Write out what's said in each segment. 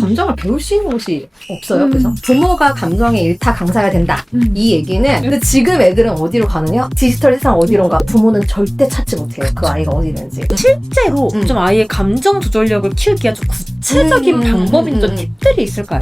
감정을 있는 곳이 없어요. 음. 그래서 부모가 감정의 일타 강사가 된다. 음. 이 얘기는 근데 지금 애들은 어디로 가느냐? 디지털 세상 어디론가 부모는 절대 찾지 못해요. 그 아이가 어디 있는지. 실제로 음. 좀 아이의 감정 조절력을 키우기 좀 구체적인 음, 음, 좀 음. 팁들이 있을까요?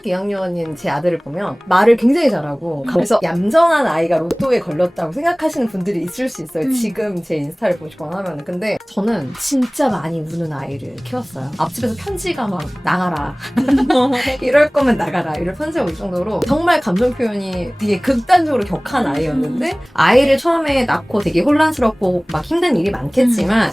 초등학교 2학년인 제 아들을 보면 말을 굉장히 잘하고 그래서 얌전한 아이가 로또에 걸렸다고 생각하시는 분들이 있을 수 있어요. 음. 지금 제 인스타를 보시거나 하면 근데 저는 진짜 많이 우는 아이를 키웠어요. 앞집에서 편지가 막 나가라 이럴 거면 나가라 이럴 편지가 올 정도로 정말 감정 표현이 되게 극단적으로 격한 아이였는데 아이를 처음에 낳고 되게 혼란스럽고 막 힘든 일이 많겠지만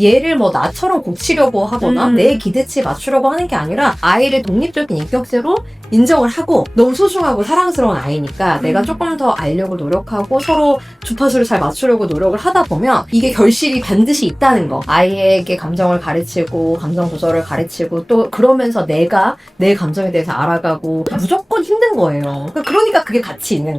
얘를 뭐 나처럼 고치려고 하거나 음. 내 기대치에 맞추려고 하는 게 아니라 아이를 독립적인 인격체로 인 정을 하고 너무 소중하고 사랑스러운 아이니까 내가 조금 더 알려고 노력하고 서로 주파수를 잘 맞추려고 노력을 하다 보면 이게 결실이 반드시 있다는 거. 아이에게 감정을 가르치고 감정 조절을 가르치고 또 그러면서 내가 내 감정에 대해서 알아가고 무조건 힘든 거예요. 그러니까 그게 같이 있는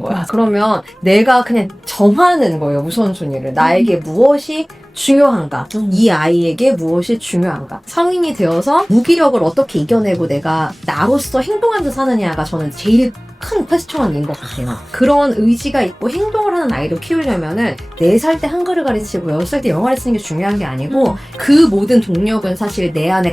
거야. 그러면 내가 그냥 정하는 거예요 우선순위를. 나에게 무엇이 중요한가 음. 이 아이에게 무엇이 중요한가 성인이 되어서 무기력을 어떻게 이겨내고 내가 나로서 행동하면서 사느냐가 저는 제일 큰 퀘스천인 것 같아요. 그런 의지가 있고 행동을 하는 아이를 키우려면은 4살 때 한글을 가르치고 6살 때 영어를 쓰는 게 중요한 게 아니고 그 모든 동력은 사실 내 안의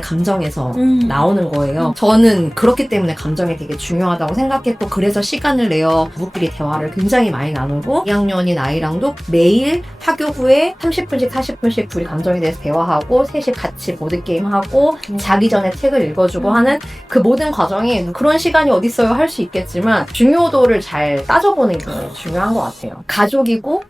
감정에서 음. 나오는 거예요. 저는 그렇기 때문에 감정이 되게 중요하다고 생각했고 그래서 시간을 내어 부부끼리 대화를 굉장히 많이 나누고 2학년인 아이랑도 매일 학교 후에 30분씩 40분씩 둘이 감정에 대해서 대화하고 셋이 같이 보드게임하고 음. 자기 전에 책을 읽어주고 음. 하는 그 모든 과정이 그런 시간이 어디 있어요 할 수 있겠지만 중요도를 잘 따져보는 게 중요한 것 같아요. 가족이고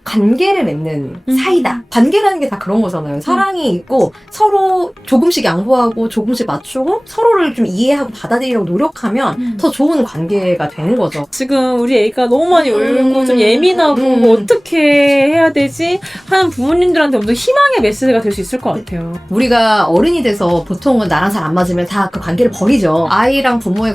관계를 맺는 음. 사이다. 관계라는 게 다 그런 거잖아요. 사랑이 있고 서로 조금씩 양보하고 조금씩 맞추고 서로를 좀 이해하고 받아들이려고 노력하면 음. 더 좋은 관계가 되는 거죠. 지금 우리 애가 너무 많이 울고 음. 좀 예민하고 음. 뭐 어떻게 해야 되지 하는 부모님들한테 엄청 희망의 메시지가 될 수 있을 것 같아요. 우리가 어른이 돼서 보통은 나랑 잘 안 맞으면 다 그 관계를 버리죠. 아이랑 부모의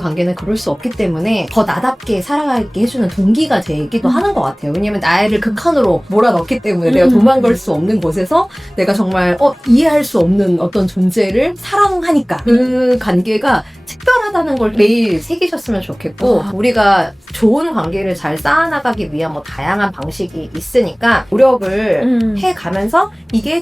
관계는 그럴 수 없기 때문에 더 나답게 살아가게 해주는 동기가 되기도 음. 하는 것 같아요. 왜냐면 나를 극한으로 몰아넣기 때문에 음. 내가 도망갈 수 없는 곳에서 내가 정말 어, 이해할 수 없는 어떤 존재를 사랑하니까 그 관계가 특별하다는 걸 매일 새기셨으면 좋겠고 와. 우리가 좋은 관계를 잘 쌓아나가기 위한 뭐 다양한 방식이 있으니까 노력을 음. 해가면서 이게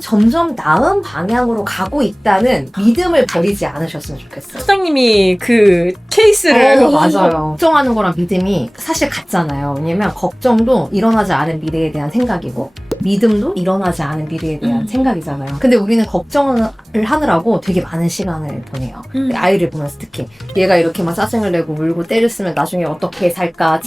점점 나은 방향으로 가고 있다는 믿음을 버리지 않으셨으면 좋겠어요. 소장님이 그 케이스를 어, 맞아요. 걱정하는 거랑 믿음이 사실 같잖아요. 왜냐면 걱정도 일어나지 않은 미래에 대한 생각이고 믿음도 일어나지 않은 미래에 대한 음. 생각이잖아요. 근데 우리는 걱정을 하느라고 되게 많은 시간을 보내요. 음. 아이를 보면서 특히 얘가 이렇게 막 짜증을 내고 울고 때렸으면 나중에 어떻게 살까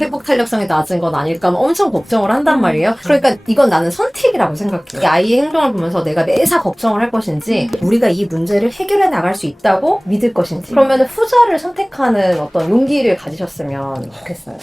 회복 탄력성이 낮은 건 아닐까 막 엄청 걱정을 한단 음. 말이에요. 그러니까 이건 나는 선택이라고 생각해. 이 아이의 행동을 보면서 내가 매사 걱정을 할 것인지 우리가 이 문제를 해결해 나갈 수 있다고 믿을 것인지 그러면 후자를 선택하는 어떤 용기를 가지셨으면 좋겠어요.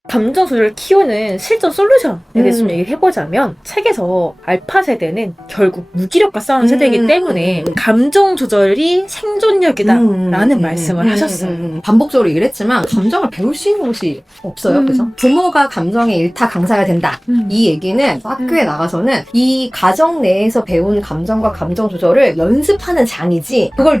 감정 조절을 키우는 실전 솔루션에 대해서 좀 음. 얘기를 해보자면 책에서 알파 세대는 결국 무기력과 싸우는 음, 세대이기 때문에 음, 음. 감정 조절이 생존력이다 음, 라는 음, 말씀을 음, 하셨어요. 음, 음. 반복적으로 얘기를 했지만 감정을 배울 수 있는 곳이 없어요. 음. 그래서 부모가 감정의 일타 강사가 된다. 이 얘기는 학교에 나가서는 이 가정 내에서 배운 감정과 감정 조절을 연습하는 장이지 그걸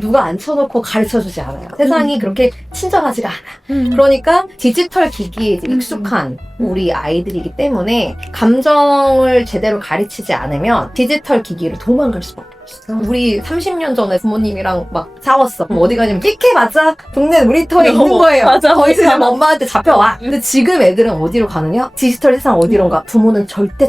누가 앉혀놓고 가르쳐 주지 않아요. 세상이 음. 그렇게 친절하지가 않아. 음. 그러니까 디지털 기기에 이제 음. 익숙한 우리 아이들이기 때문에 감정을 제대로 가르치지 않으면 디지털 기기로 도망갈 수밖에 없어. 우리 30년 전에 부모님이랑 막 싸웠어. 그럼 어디 가냐면 삐케 맞아. 동네 놀이터에 있는 어, 거예요. 맞아, 거기서 맞아. 엄마한테 잡혀와. 근데 지금 애들은 어디로 가느냐? 디지털 세상 어디론가 부모는 절대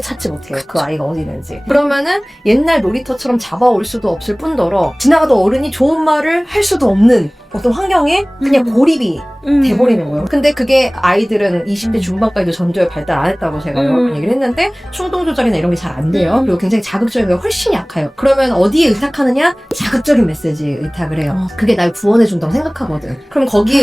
찾지 못해요. 그 아이가 어디 있는지. 그러면은 옛날 놀이터처럼 잡아올 수도 없을 뿐더러 지나가던 어른이 좋은 말을 할 수도 없는 어떤 환경에 그냥 음. 고립이 음. 돼버리는 거예요. 근데 그게 아이들은 20대 중반까지도 전두엽 발달 안 했다고 제가 여러 번 음. 얘기를 했는데 충동 조절이나 이런 게 잘 안 돼요. 음. 그리고 굉장히 자극적인 게 훨씬 약해요. 그러면 어디에 의탁하느냐? 자극적인 메시지에 의탁을 해요. 어. 그게 날 구원해 준다고 생각하거든. 그럼 거기에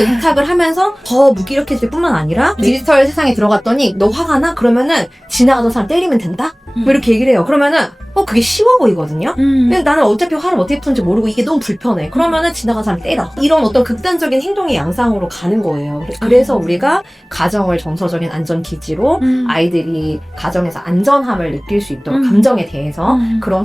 의탁을 하면서 더 무기력해질 뿐만 아니라 네. 디지털 세상에 들어갔더니 너 화가 나? 그러면은 지나가던 사람 때리면 된다? 음. 뭐 이렇게 얘기를 해요. 그러면은 어 그게 쉬워 보이거든요. 음. 근데 나는 어차피 화를 어떻게 푸는지 모르고 이게 너무 불편해. 그러면은 지나가는 사람 때려. 이런 어떤 극단적인 행동의 양상으로 가는 거예요. 그래서 음. 우리가 가정을 정서적인 안전 기지로 음. 아이들이 가정에서 안전함을 느낄 수 있도록 음. 감정에 대해서 음. 그런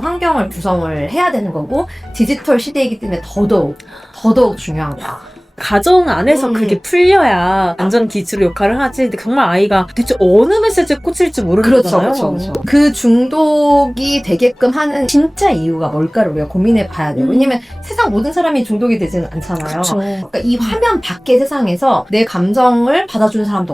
환경을 구성을 해야 되는 거고 디지털 시대이기 때문에 더더욱 더더욱 중요한 거야. 가정 안에서 음. 그게 풀려야 안전 기지로 역할을 하지. 근데 정말 아이가 대체 어느 메시지에 꽂힐지 모르는 그렇죠, 거잖아요. 그렇죠, 그렇죠. 그 중독이 되게끔 하는 진짜 이유가 뭘까를 우리가 고민해 봐야 돼요. 음. 왜냐면 세상 모든 사람이 중독이 되지는 않잖아요. 그렇죠. 그러니까 이 화면 밖의 세상에서 내 감정을 받아주는 사람도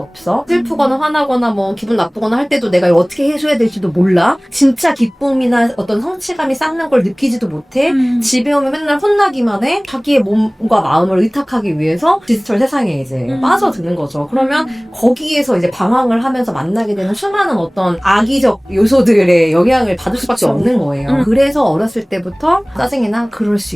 없어. 슬프거나 화나거나 뭐 기분 나쁘거나 할 때도 내가 이걸 어떻게 해소해야 될지도 몰라. 진짜 기쁨이나 어떤 성취감이 쌓는 걸 느끼지도 못해. 음. 집에 오면 맨날 혼나기만 해. 자기의 몸과 마음을 의탁하기 위해서 디지털 세상에 이제 음. 빠져드는 거죠. 그러면 거기에서 이제 방황을 하면서 만나게 되는 수많은 어떤 악의적 요소들의 영향을 받을 수밖에 그쵸. 없는 거예요. 음. 그래서 어렸을 때부터 짜증이나 그럴 수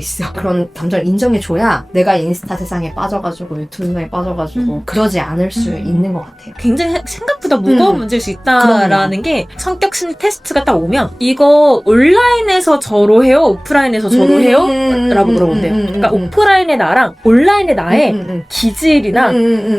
있어. 그런 감정을 인정해줘야 내가 인스타 세상에 빠져가지고 유튜브 세상에 빠져가지고 음. 그러지 않을 수 음. 있는 것 같아요. 굉장히 생각보다 무거운 음. 문제일 수 있다라는 게 성격 심리 테스트가 딱 오면 이거 온라인에서 저로 해요? 오프라인에서 저로 해요? 라고 물어본대요. 그러니까 오프라인의 나랑 온라인의 나의 음, 기질이나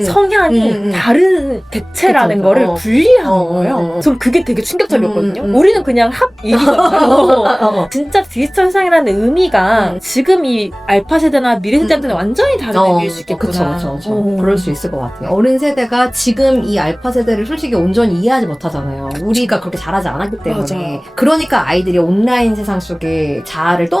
성향이 음, 음. 다른 개체라는 그쵸, 거를 어. 분리하는 어, 거예요. 어, 어. 전 그게 되게 충격적이었거든요. 음, 음. 우리는 그냥 합 일이잖아요. 음. 진짜 디지털 세상이라는 의미가 음. 지금 이 알파 세대나 미래 세대한테는 완전히 다른 의미일 수 있겠구나. 그쵸, 그쵸, 그쵸. 어. 그럴 수 있을 것 같아요. 어른 세대가 지금 이 알파 세대를 솔직히 온전히 이해하지 못하잖아요. 우리가 그렇게 잘하지 않았기 때문에. 맞아. 그러니까 아이들이 온라인 세상 속에 자아를 또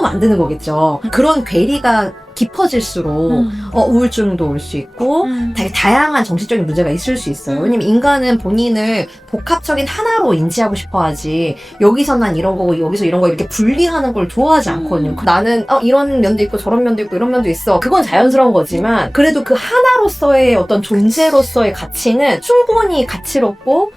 만드는 거겠죠. 그런 괴리가 깊어질수록 음. 어, 우울증도 올 수 있고 음. 되게 다양한 정신적인 문제가 있을 수 있어요. 음. 왜냐면 인간은 본인을 복합적인 하나로 인지하고 싶어 하지, 여기서 난 이런 거고, 여기서 이런 거 이렇게 분리하는 걸 좋아하지 음. 않거든요. 나는, 어, 이런 면도 있고, 저런 면도 있고, 이런 면도 있어. 그건 자연스러운 거지만, 그래도 그 하나로서의 어떤 존재로서의 가치는 충분히 가치롭고,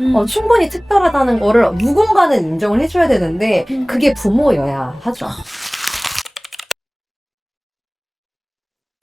음. 어, 충분히 특별하다는 거를 누군가는 인정을 해줘야 되는데, 음. 그게 부모여야 하죠.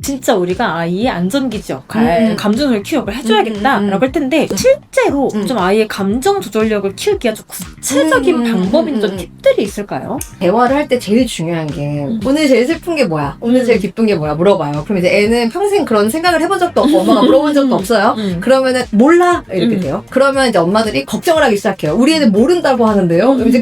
진짜 우리가 아이의 안전기지 역할, 음. 감정을 키우고 음, 음, 해줘야겠다라고 음. 할 텐데 실제로 음. 좀 아이의 감정 조절력을 키우기 좀 구체적인 음, 음, 방법이나 음, 좀 음. 팁들이 있을까요? 대화를 할 때 제일 중요한 게 음. 오늘 제일 슬픈 게 뭐야? 오늘 음. 제일 기쁜 게 뭐야? 물어봐요. 그럼 이제 애는 평생 그런 생각을 해본 적도 없고 엄마가 물어본 적도 없어요. 음. 그러면은 몰라 이렇게 음. 돼요. 그러면 이제 엄마들이 걱정을 하기 시작해요. 우리 애는 모른다고 하는데요. 그럼 이제 음.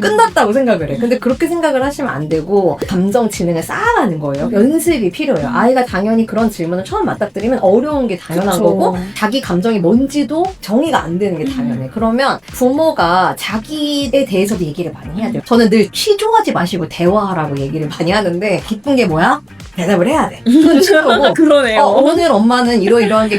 끝났다고 생각을 해. 근데 그렇게 생각을 하시면 안 되고 감정 지능을 쌓아가는 거예요. 음. 연습이 필요해요. 아이가 당연히 그런 질문을 처음 맞닥뜨리면 어려운 게 당연한 그쵸. 거고 자기 감정이 뭔지도 정의가 안 되는 게 음. 당연해. 그러면 부모가 자기에 대해서도 얘기를 많이 해야 돼요. 저는 늘 취조하지 마시고 대화하라고 얘기를 많이 하는데 기쁜 게 뭐야? 대답을 해야 돼. 그건 취조고 그러네요. 어, 오늘 엄마는 이러이러한 게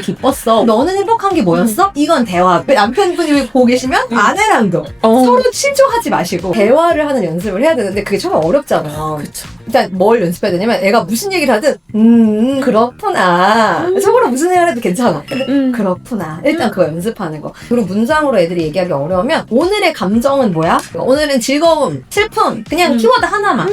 기뻤어. 너는 행복한 게 뭐였어? 이건 대화. 남편분이 보고 계시면 음. 아내랑도 어. 서로 취조하지 마시고 대화를 하는 연습을 해야 되는데 그게 정말 어렵잖아요. 그쵸. 일단 뭘 연습해야 되냐면 애가 무슨 얘기를 하든 음 그렇구나. 음. 속으로 무슨 얘기를 해도 괜찮아. 근데 음. 그렇구나. 일단 그거 연습하는 거. 그리고 문장으로 애들이 얘기하기 어려우면 오늘의 감정은 뭐야? 오늘은 즐거움, 슬픔, 그냥 음. 키워드 하나만.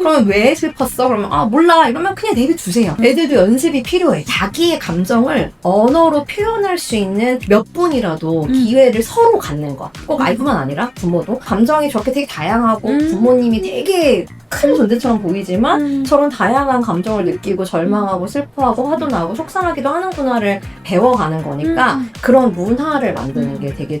그러면 왜 슬펐어? 그러면 아 몰라. 이러면 그냥 내비 두세요. 음. 애들도 연습이 필요해. 자기의 감정을 언어로 표현할 수 있는 몇 분이라도 음. 기회를 서로 갖는 거. 꼭 음. 아이뿐만 아니라 부모도 감정이 저렇게 되게 다양하고 음. 부모님이 되게 큰 존재처럼 보이지만 음. 저런 다양한 감정을 느끼고 절망하고 슬퍼하고 화도 나고 속상하기도 하는구나를 배워가는 거니까 음. 그런 문화를 만드는 게 되게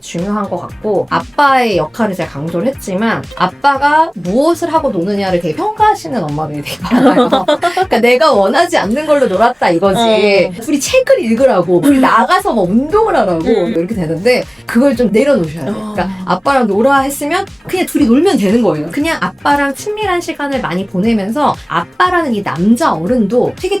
중요한 것 같고 아빠의 역할을 제가 강조를 했지만 아빠가 무엇을 하고 노느냐를 되게 평가하시는 엄마들이 되게 많아요. 그러니까 내가 원하지 않는 걸로 놀았다 이거지. 어. 우리 책을 읽으라고, 우리 나가서 뭐 운동을 하라고 음. 이렇게 되는데 그걸 좀 내려놓으셔야 돼요. 어. 그러니까 아빠랑 놀아 했으면 그냥 둘이 놀면 되는 거예요. 그냥 아빠랑 친밀한 시간을 많이 보내면서 아빠라는 이 남자 어른도 되게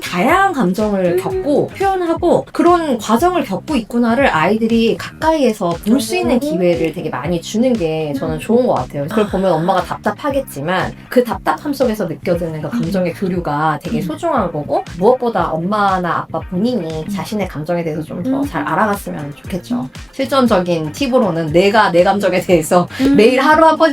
다양한 감정을 음. 겪고 표현하고 그런 과정을 겪고 있구나를 아이들이 가까이에서 볼 수 있는 어. 기회를 되게 많이 주는 게 저는 좋은 것 같아요. 그걸 보면 엄마가 답답하겠지만 그 답답함 속에서 느껴지는 그 감정의 교류가 되게 음. 소중한 거고 무엇보다 엄마나 아빠 본인이 자신의 감정에 대해서 좀더 음. 잘 알아갔으면 좋겠죠. 실전적인 팁으로는 내가 내 감정에 대해서 음. 매일 하루 한 번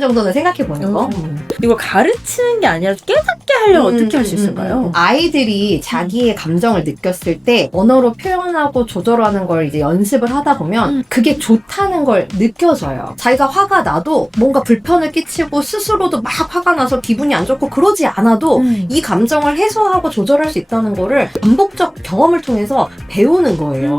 정도는 생각해 보는 거. 음. 이걸 가르치는 게 아니라 깨닫게 하려 음, 어떻게 할수 음, 있을까요? 음. 아이들이 자기의 감정을 느꼈을 때 언어로 표현하고 조절하는 걸 이제 연습을 하다 보면 음. 그게 좋다는 걸 느껴져요. 자기가 화가 나도 뭔가 불편을 끼치고 스스로도 막 화가 나서 기분이 안 좋고 그러지 않아도 음. 이 감정을 해소하고 조절할 수 있다는 거를 반복적 경험을 통해서 배우는 거예요.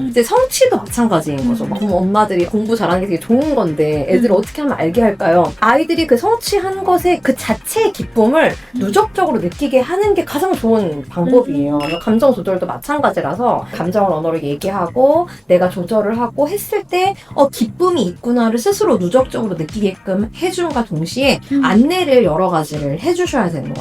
음. 이제 성취도 마찬가지인 거죠. 막 그럼 엄마들이 공부 잘하는 게 되게 좋은 건데 애들 을 음. 어떻게 하면 알게 할까요? 아이들이 그 성취한 것의 그 자체의 기쁨을 누적적으로 느끼게 하는 게 가장 좋은 방법이에요. 감정 조절도 마찬가지라서 감정을 언어로 얘기하고 내가 조절을 하고 했을 때 어, 기쁨이 있구나를 스스로 누적적으로 느끼게끔 해줌과 동시에 음. 안내를 여러 가지를 해주셔야 되는 것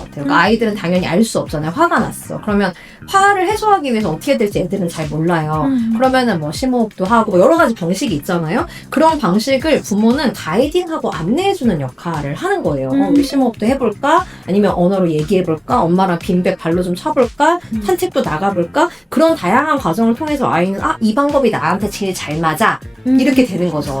같아요. 그러니까 음. 아이들은 당연히 알 수 없잖아요. 화가 났어. 그러면 화를 해소하기 위해서 어떻게 될지 애들은 잘 몰라요. 음. 그러면은 뭐 심호흡도 하고 뭐 여러 가지 방식이 있잖아요. 그런 방식을 부모는 가이딩하고 안내해주는 역할을 하는 거예요. 어, 심호흡도 해볼까? 아니면 언어로 얘기해볼까? 엄마랑 빈백 발로 좀 쳐볼까? 음. 산책도 나가볼까? 그런 다양한 과정을 통해서 아이는 아, 이 방법이 나한테 제일 잘 맞아. 음. 이렇게 되는 거죠.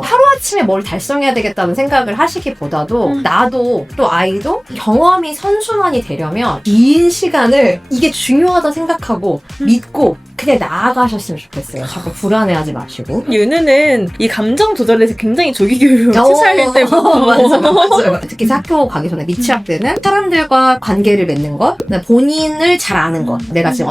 하루아침에 뭘 달성해야 되겠다는 생각을 하시기보다도 음. 나도 또 아이도 경험이 선순환이 되려면 긴 시간을 이게 중요하다 생각하고 음. 믿고 그냥 나아가셨으면 좋겠어요. 자꾸 불안해하지 마시고. 윤우는 이 감정 조절에서 굉장히 조기 교육 어, 치사일 때부터 맞아요, 맞아요. 특히 학교 가기 전에 미취학 때는 사람들과 관계를 맺는 것, 그다음에 본인을 잘 아는 것, 내가 지금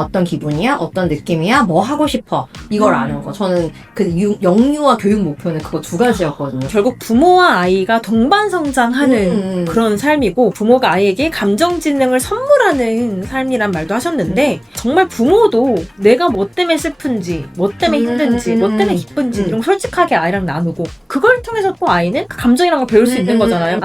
어떤 기분이야, 어떤 느낌이야, 뭐 하고 싶어 이걸 음. 아는 거. 저는 그 유- 영유아 교육 목표는 그거 두 가지였거든요. 결국 부모와 아이가 동반 성장하는 음. 그런 삶이고 부모가 아이에게 감정 지능을 선물하는 삶이란 말도 하셨는데 정말 부모도 내가 뭐 때문에 슬픈지 뭐 때문에 음, 힘든지 뭐 때문에 기쁜지 음. 이런 거 솔직하게 아이랑 나누고 그걸 통해서 또 아이는 그 감정이란 걸 배울 수 음, 있는 음, 거잖아요 음.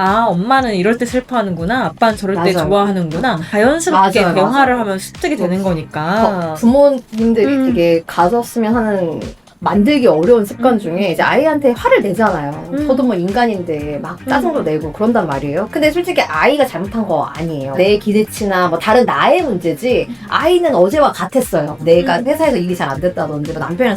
아 엄마는 이럴 때 슬퍼하는구나 아빠는 저럴 때 맞아요. 좋아하는구나 자연스럽게 맞아요, 대화를 맞아요. 하면 습득이 되는 어, 거니까 부모님들이 음. 되게 가졌으면 하는 만들기 어려운 습관 음. 중에 이제 아이한테 화를 내잖아요. 음. 저도 뭐 인간인데 막 짜증도 내고 그런단 말이에요. 근데 솔직히 아이가 잘못한 거 아니에요. 내 기대치나 뭐 다른 나의 문제지 아이는 어제와 같았어요. 내가 음. 회사에서 일이 잘 안 됐다든지 뭐 남편이랑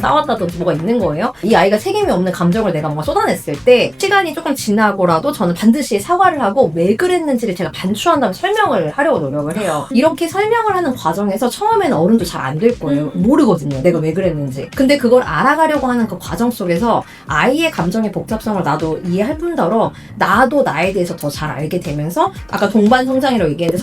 싸웠다든지 뭐가 있는 거예요. 이 아이가 책임이 없는 감정을 내가 뭔가 쏟아냈을 때 시간이 조금 지나고라도 저는 반드시 사과를 하고 왜 그랬는지를 제가 반추한 다음에 설명을 하려고 노력을 해요. 이렇게 설명을 하는 과정에서 처음에는 어른도 잘 안 될 거예요. 모르거든요. 내가 왜 그랬는지. 근데 그걸 알아 가려고 하는 그 과정 속에서 아이의 감정의 복잡성을 나도 이해할 뿐더러 나도 나에 대해서 더 잘 알게 되면서 아까 동반 성장이라고 얘기했는데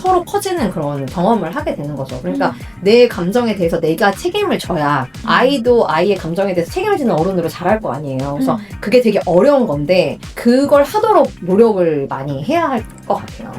서로 커지는 그런 경험을 하게 되는 거죠. 그러니까 내 감정에 대해서 내가 책임을 져야 아이도 아이의 감정에 대해서 책임을 지는 어른으로 자랄 거 아니에요. 그래서 그게 되게 어려운 건데 그걸 하도록 노력을 많이 해야 할 것 같아요.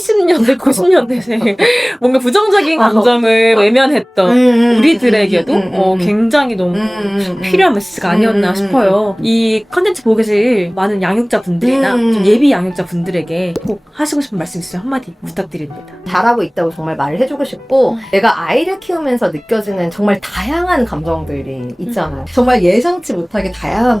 80년대 90년대에 뭔가 부정적인 아, 감정을 외면했던 음, 우리들에게도 음, 음, 어, 음, 굉장히 너무 음, 음, 필요한 메시지가 아니었나 음, 음, 싶어요. 이 컨텐츠 보고 계실 많은 양육자분들이나 음. 좀 예비 양육자분들에게 꼭 하시고 싶은 말씀 있으면 한마디 부탁드립니다. 잘하고 있다고 정말 말을 해주고 싶고 음. 내가 아이를 키우면서 느껴지는 정말 다양한 감정들이 있잖아요. 정말 예상치 못하게 다양한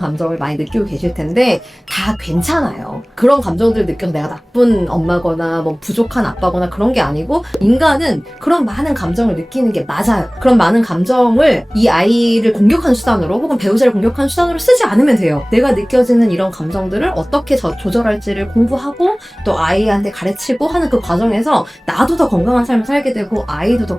감정을 많이 느끼고 계실 텐데 다 괜찮아요. 그런 감정들을 느껴서 내가 나쁜 엄마거나 뭐 부 족한 아빠거나 그런 게 아니고 인간은 그런 많은 감정을 느끼는 게 맞아요. 그런 많은 감정을 이 아이를 공격한 수단으로 혹은 배우자를 공격한 수단으로 쓰지 않으면 돼요. 내가 느껴지는 이런 감정들을 어떻게 저- 조절할지를 공부하고 또 아이한테 가르치고 하는 그 과정에서 나도 더 건강한 삶을 살게 되고 아이도 더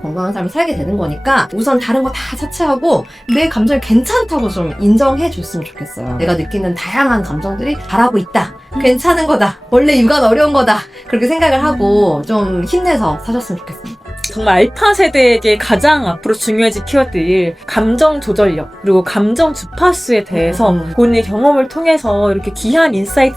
건강한 삶을 살게 되는 거니까 우선 다른 거 다 차치하고 내 감정이 괜찮다고 좀 인정해 줬으면 좋겠어요. 내가 느끼는 다양한 감정들이 잘하고 있다. 괜찮은 거다. 원래 육아는 어려운 거다. 그렇게 생각을 하고 좀 힘내서 사셨으면 좋겠습니다. 정말 알파 세대에게 가장 앞으로 중요해질 키워드일 감정 조절력 그리고 감정 주파수에 대해서 음. 본인의 경험을 통해서 이렇게 귀한 인사이트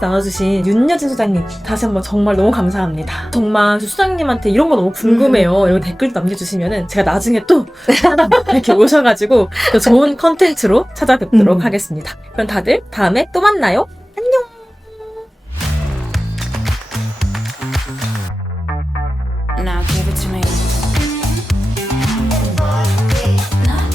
나눠주신 윤여진 소장님 다시 한번 정말 너무 감사합니다. 정말 저 소장님한테 이런 거 너무 궁금해요. 이런 댓글 남겨주시면은 제가 나중에 또 이렇게 오셔가지고 또 좋은 컨텐츠로 찾아뵙도록 음. 하겠습니다. 그럼 다들 다음에 또 만나요. Give